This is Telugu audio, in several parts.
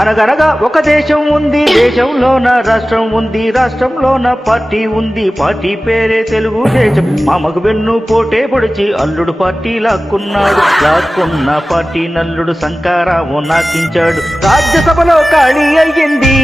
అనగనగా ఒక దేశం ఉంది దేశంలోన రాష్ట్రం ఉంది రాష్ట్రంలోన పార్టీ ఉంది. పార్టీ పేరే తెలుగు దేశం మామకు వెన్ను పోటే పొడిచి అల్లుడు పార్టీ లాక్కున్నాడు. లాక్కున్న పార్టీ నల్లుడు శంకారావు నాకించాడు రాజ్యసభలో ఖాళీ అయ్యింది.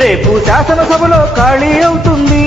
రేపు శాసనసభలో ఖాళీ అవుతుంది.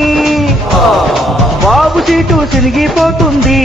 బాబు సీటు సినిగిపోతుంది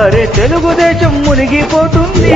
అరే తెలుగుదేశం మునిగిపోతుంది.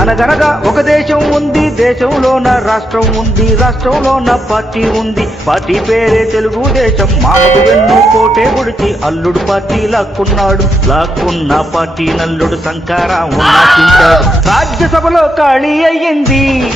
అనగనగా ఒక దేశం ఉంది దేశంలోన రాష్ట్రం ఉంది రాష్ట్రంలోన పార్టీ ఉంది. పార్టీ పేరే తెలుగుదేశం. మామకు వెన్ను కోటే గుడిచి అల్లుడు పార్టీ లాక్కున్నాడు. లాక్కున్న పార్టీ నల్లుడు శంకారావు నాటించాడు రాజ్యసభలో ఖాళీ అయ్యింది.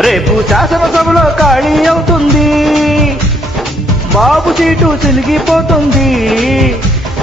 రేపు శాసనసభలో ఖాళీ అవుతుంది. బాబు సీటు సిలిగిపోతుంది.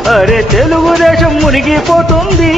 అరే తెలుగుదేశం మునిగిపోతుంది.